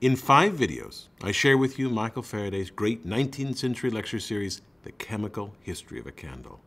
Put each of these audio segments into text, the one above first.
In five videos, I share with you Michael Faraday's great 19th century lecture series, The Chemical History of a Candle.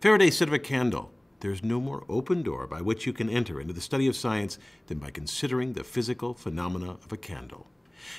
Faraday said of a candle, there's no more open door by which you can enter into the study of science than by considering the physical phenomena of a candle.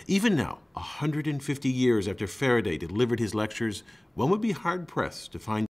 Even now, 150 years after Faraday delivered his lectures, one would be hard pressed to find